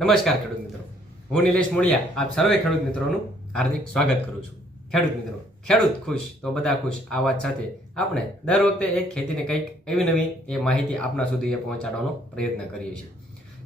નમસ્કાર ખેડૂત મિત્રો. હું નિલેશ મોળિયા. આપ સર્વે ખેડૂત મિત્રોનું હાર્દિક સ્વાગત કરું છું. ખેડૂત મિત્રો, ખેડૂત ખુશ તો બધા ખુશ. આ વાત સાથે આપણે દર વખતે એક ખેતીને કંઈક એવી નવી એ માહિતી આપના સુધી એ પહોંચાડવાનો પ્રયત્ન કરીએ છીએ.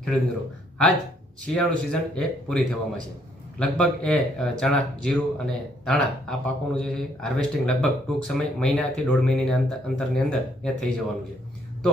ખેડૂત મિત્રો, આજ શિયાળુ સિઝન એ પૂરી થવામાં છે. લગભગ એ ચણા, જીરું અને ધાણા આ પાકોનું જે છે હાર્વેસ્ટિંગ લગભગ ટૂંક સમય, મહિનાથી દોઢ મહિનાની અંતર અંતરની અંદર એ થઈ જવાનું છે. તો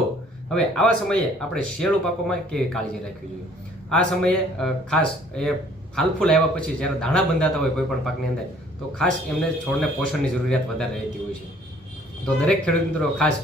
હવે આવા સમયે આપણે શિયાળુ પાકોમાં કેવી કાળજી રાખવી જોઈએ? આ સમયે ખાસ એ ફાલફૂલ આવ્યા પછી જ્યારે દાણા બંધાતા હોય કોઈ પણ પાકની અંદર, તો ખાસ એમને છોડને પોષણની જરૂરિયાત વધારે રહેતી હોય છે. તો દરેક ખેડૂત મિત્રો ખાસ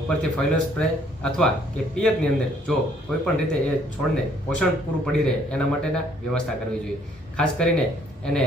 ઉપરથી ફોઇલર સ્પ્રે અથવા કે પિયતની અંદર જો કોઈ પણ રીતે એ છોડને પોષણ પૂરું પડી રહે, એના માટેના વ્યવસ્થા કરવી જોઈએ. ખાસ કરીને એને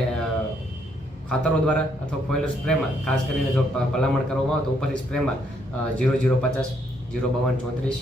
ખાતરો દ્વારા અથવા ફોઇલર સ્પ્રેમાં, ખાસ કરીને જો ભલામણ કરવામાં આવે તો ઉપરથી સ્પ્રેમાં જીરો જીરો પચાસ, જીરો બાવન ચોત્રીસ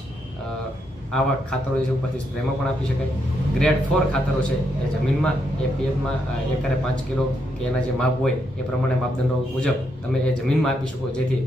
આવા ખાતરો છે ઉપરથી સ્પ્રેમાં પણ આપી શકાય. ગ્રેડ ફોર ખાતરો છે એ જમીનમાં, એ પીએફમાં એકરે પાંચ કિલો કે એના જે માપ હોય એ પ્રમાણે માપદંડો મુજબ તમે એ જમીનમાં આપી શકો, જેથી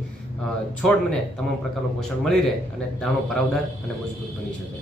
છોડ છોડને તમામ પ્રકારનું પોષણ મળી રહે અને દાણો ભરાવદાર અને મજબૂત બની શકે.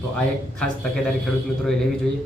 તો આ એક ખાસ તકેદારી ખેડૂત મિત્રોએ લેવી જોઈએ.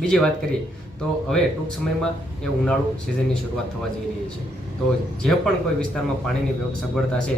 બીજી વાત કરીએ, તો હવે ટૂંક સમયમાં એ ઉનાળુ સિઝનની શરૂઆત થવા જઈ રહી છે. તો જે પણ કોઈ વિસ્તારમાં પાણીની સગવડતા છે,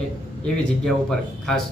એ એવી જગ્યાઓ પર ખાસ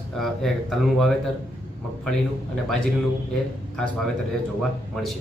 એ તલનું વાવેતર, મગફળીનું અને બાજરીનું એ ખાસ વાવેતર એ જોવા મળશે.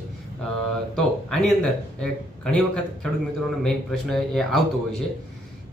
તો આની અંદર એ ઘણી વખત ખેડૂત મિત્રોનો મેઇન પ્રશ્ન એ આવતો હોય છે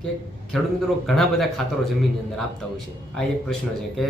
કે ખેડૂત મિત્રો ઘણા બધા ખાતરો જમીનની અંદર આપતા હોય છે. આ એક પ્રશ્ન છે કે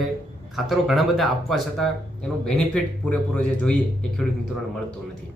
ખાતરો ઘણા બધા આપવા છતાં એનો બેનિફિટ પૂરેપૂરો જે જોઈએ એ ખેડૂત મિત્રોને મળતો નથી.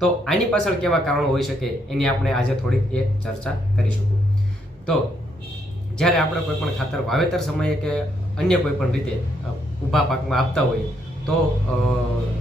તો આની પાછળ કેવા કારણો હોઈ શકે એની આપણે આજે થોડીક એ ચર્ચા કરી શકું તો જ્યારે આપણે કોઈ પણ ખાતર વાવેતર સમયે કે અન્ય કોઈ પણ રીતે ઊભા પાકમાં આપતા હોઈએ, તો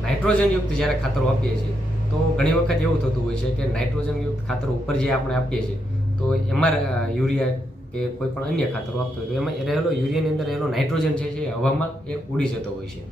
નાઇટ્રોજનયુક્ત જ્યારે ખાતરો આપીએ છીએ, તો ઘણી વખત એવું થતું હોય છે કે નાઇટ્રોજનયુક્ત ખાતરો ઉપર જે આપણે આપીએ છીએ, તો એમાં યુરિયા કે કોઈ પણ અન્ય ખાતરો આપતો હોય, તો એમાં એ રહેલો યુરિયાની અંદર રહેલો નાઇટ્રોજન છે જે હવામાં એ ઉડી જતો હોય છે.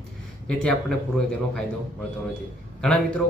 જેથી આપણને પૂરો તેનો ફાયદો મળતો નથી. ઘણા મિત્રો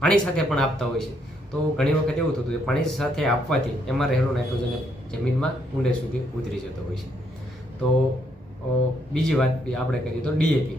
પાણી સાથે પણ આપતા હોય છે. તો ઘણી વખત એવું થતું કે પાણી સાથે આપવાથી એમાં રહેલો નાઇટ્રોજન જમીનમાં ઊંડે સુધી ઉતરી જતો હોય છે. તો બીજી વાત આપણે કરીએ તો ડીએપી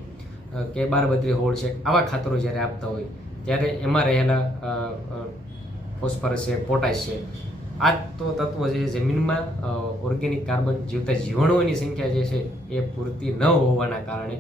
કે બાર બત્રી હોળ છે, આવા ખાતરો જ્યારે આપતા હોય, ત્યારે એમાં રહેલા ફોસ્ફરસ છે, પોટાશ છે, આ તો તત્વો જે જમીનમાં ઓર્ગેનિક કાર્બન જીવતા જીવાણુઓની સંખ્યા જે છે એ પૂરતી ન હોવાના કારણે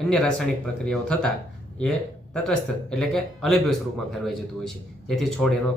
અન્ય રાસાયણિક પ્રક્રિયાઓ થતાં એ તટસ્થ એટલે કે અલેભ્ય સ્વરૂપમાં ફેરવાઈ જતું હોય છે. જેથી છોડ એનો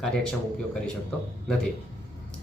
કાર્યક્ષમ ઉપયોગ કરી શકતો નથી.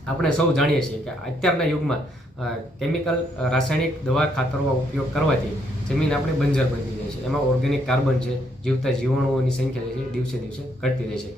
આપણે સૌ જાણીએ છીએ કે અત્યારના યુગમાં કેમિકલ રાસાયણિક દવા ખાતરનો ઉપયોગ કરવાથી જમીન આપણે બંજર બની જાય છે. એમાં ઓર્ગેનિક કાર્બન છે, જીવતા જીવાણુઓની સંખ્યા છે દિવસે દિવસે ઘટતી રહે છે.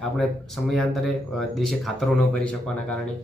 આપણે સમયાંતરે દિવસે ખાતરો ન ભરી શકવાના કારણે,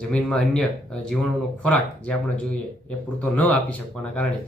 જમીનમાં અન્ય જીવાણુનો ખોરાક જે આપણે જોઈએ એ પૂરતો ન આપી શકવાના કારણે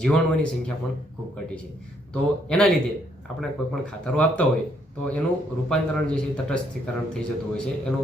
જીવાણુઓની સંખ્યા પણ ખૂબ ઘટી છે. તો એના લીધે આપણે કોઈ પણ ખાતરો આપતા હોય તો એનું રૂપાંતરણ જે છે તટસ્થીકરણ થઈ જતું હોય છે. એનું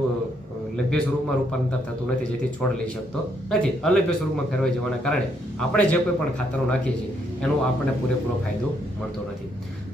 લભ્ય સ્વરૂપમાં રૂપાંતર થતું નથી, જેથી છોડ લઈ શકતો નથી. અલભ્ય સ્વરૂપમાં ફેરવાઈ જવાના કારણે આપણે જે કોઈ પણ ખાતરો નાખીએ છીએ, એનો આપણને પૂરેપૂરો ફાયદો મળતો નથી.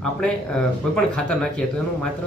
આપણે કોઈ પણ ખાતર નાખીએ તો એનો માત્ર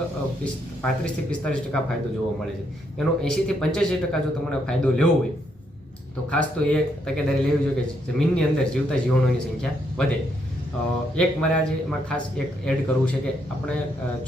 પાંત્રીસથી પિસ્તાલીસ ટકા ફાયદો જોવા મળે છે. એનો એંશીથી પંચ્યાસી ટકા જો તમને ફાયદો લેવો હોય તો ખાસ તો એ તકેદારી લેવી જોઈએ કે જમીનની અંદર જીવતા જીવાણુઓની સંખ્યા વધે. એક મારે આજે એમાં ખાસ એક એડ કરવું છે કે આપણે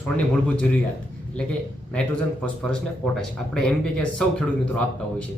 છોડની મૂળભૂત જરૂરિયાત એટલે કે નાઇટ્રોજન, ફોસ્ફરસ ને પોટાશ આપણે એનપીકે સૌ ખેડૂત મિત્રો આપતા હોય છે.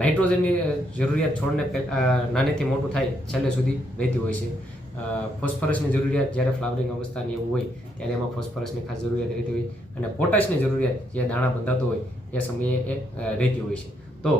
નાઇટ્રોજનની જરૂરિયાત છોડને નાનેથી મોટું થાય છેલ્લે સુધી રહેતી હોય છે. ફોસ્ફરસની જરૂરિયાત જ્યારે ફ્લાવરિંગ અવસ્થાની એવું હોય ત્યારે એમાં ફોસ્ફરસની ખાસ જરૂરિયાત રહેતી હોય. અને પોટાશની જરૂરિયાત જે દાણા બંધાતો હોય એ સમયે એ રહેતી હોય છે. તો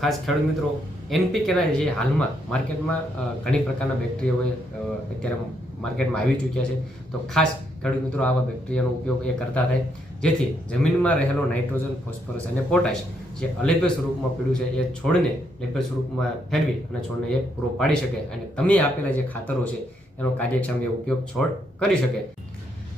ખાસ ખેડૂત મિત્રો એનપીકેના જે હાલમાં માર્કેટમાં ઘણી પ્રકારના બેક્ટેરિયાઓ અત્યારે માર્કેટમાં આવી ચૂક્યા છે. તો ખાસ ખેડૂત મિત્રો, આવા બેક્ટેરિયાનો ઉપયોગ એ કરતા થાય. જેથી જમીનમાં રહેલો નાઇટ્રોજન, ફોસ્ફરસ અને પોટાશ જે અલેપ્ય સ્વરૂપમાં પીડ્યું છે, એ છોડને લેપ્ય સ્વરૂપમાં ફેરવી અને છોડને એ પૂરો પાડી શકે અને તમે આપેલા જે ખાતરો છે, એનો કાર્યક્ષમ એ ઉપયોગ છોડ કરી શકે.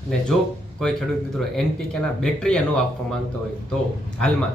અને જો કોઈ ખેડૂત મિત્રો એનપીકેના બેક્ટેરિયા આપવા માંગતો હોય તો હાલમાં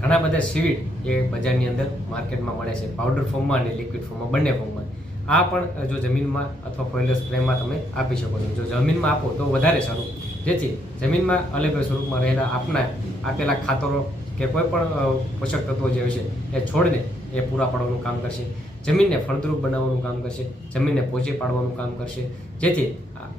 ઘણા બધા સીવીડ એ બજારની અંદર માર્કેટમાં મળે છે. પાવડર ફોર્મમાં અને લિક્વિડ ફોર્મમાં બંને ફોર્મમાં આ પણ જો જમીનમાં અથવા ફોઇલર સ્પ્રેમાં તમે આપી શકો છો. જો જમીનમાં આપો તો વધારે સારું. જેથી જમીનમાં અલગ સ્વરૂપમાં રહેલા આપના, આપેલા ખાતરો કે કોઈ પણ પોષક તત્વો જે હોય છે, એ છોડને એ પૂરા પાડવાનું કામ કરશે. જમીનને ફળદ્રુપ બનાવવાનું કામ કરશે. જમીનને પોચી પાડવાનું કામ કરશે. જેથી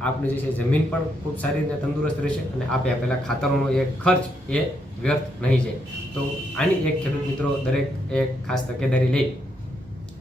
આપણી જે છે, જમીન પણ ખૂબ સારી રીતે તંદુરસ્ત રહેશે અને આપે આપેલા ખાતરોનો એ ખર્ચ એ વ્યર્થ નહીં જાય. તો આની એક ખેડૂત મિત્રો દરેક એ ખાસ તકેદારી લઈ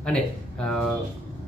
અને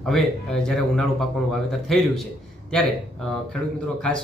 હવે જ્યારે ઉનાળુ પાકોનું વાવેતર થઈ રહ્યું છે, ત્યારે ખેડૂત મિત્રો ખાસ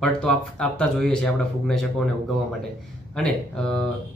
પટ તો આપ- આપતા જોઈએ છીએ આપણે ફૂગને શકોને ઉગાવવા માટે. અને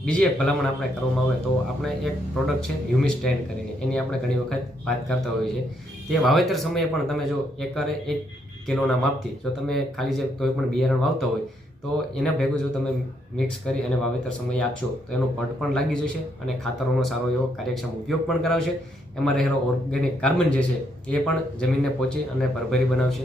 બીજી એક ભલામણ આપણે કરવામાં આવે તો આપણે એક પ્રોડક્ટ છે હ્યુમિસ સ્ટેન્ડ કરીને. એની આપણે ઘણી વખત વાત કરતા હોઈએ છીએ. તે વાવેતર સમયે પણ તમે જો એકરે એક કિલોના માપથી જો તમે ખાલી જે કોઈ પણ બિયારણ વાવતા હોય, તો એના ભેગું જો તમે મિક્સ કરી અને વાવેતર સમયે આપશો, તો એનો પટ પણ લાગી જશે અને ખાતરોનો સારો એવો કાર્યક્ષમ ઉપયોગ પણ કરાવશે. એમાં રહેલો ઓર્ગેનિક કાર્બન જે છે, એ પણ જમીનને પહોંચી અને ભરભરી બનાવશે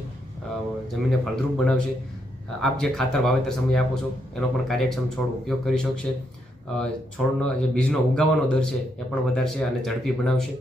જમીનને ફળદ્રુપ બનાવશે. આપ જે ખાતર વાવેતર સમય આપો છો, એનો પણ કાર્યક્ષમ છોડ ઉપયોગ કરી શકશે. છોડનો, જે બીજનો ઉગાવાનો દર છે, એ પણ વધારશે અને ઝડપી બનાવશે.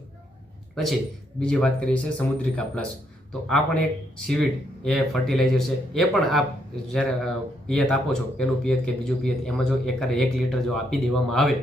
પછી બીજી વાત કરીએ છે સમુદ્રિકા પ્લસ. તો આ પણ એક સીવીડ, એ ફર્ટિલાઇઝર છે. એ પણ આપ જ્યારે પિયત આપો છો, પેલું પિયત કે બીજું પિયત, એમાં જો એકારે એક લીટર જો આપી દેવામાં આવે,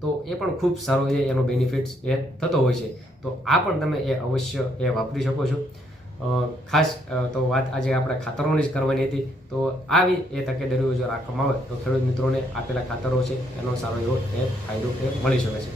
તો એ પણ ખૂબ સારો છે એનો બેનિફિટ્સ એ થતો હોય છે. તો આ પણ તમે એ અવશ્ય એ વાપરી શકો છો. ખાસ તો વાત આજે આપણે ખાતરોની જ કરવાની હતી. તો આવી એ તકેદારીઓ જો રાખવામાં આવે, તો ખેડૂત મિત્રોને આપેલા ખાતરો છે, એનો સારો એવો એ ફાયદો એ મળી શકે છે.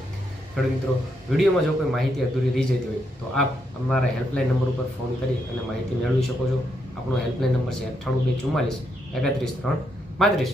ખેડૂત મિત્રો, વિડીયોમાં જો કોઈ માહિતી અધૂરી રહી જતી હોય, તો આપ અમારા હેલ્પલાઇન નંબર ઉપર ફોન કરી અને માહિતી મેળવી શકો છો. આપણો હેલ્પલાઇન નંબર છે અઠ્ઠાણું બે ચુમ્માલીસ, એકત્રીસ ત્રણ, પાંત્રીસ.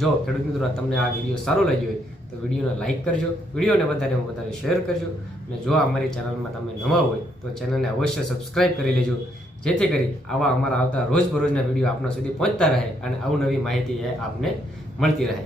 જો ખેડૂત મિત્રો, તમને આ વીડિયો સારો લાગ્યો હોય તો વિડીયોને લાઇક કરજો, વિડીયોને વધારેમાં વધારે શેર કરજો. અને જો અમારી ચેનલમાં તમે નવા હોય, તો ચેનલને અવશ્ય સબસ્ક્રાઇબ કરી લેજો. જેથી કરી આવા અમારા આવતા રોજબરોજના વીડિયો આપણા સુધી પહોંચતા રહે અને અવનવી માહિતી એ આપને મળતી રહે.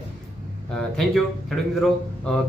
થેન્ક યુ ખેડૂત મિત્રો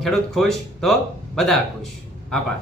ખેડૂત ખુશ તો બધા ખુશ. આભાર.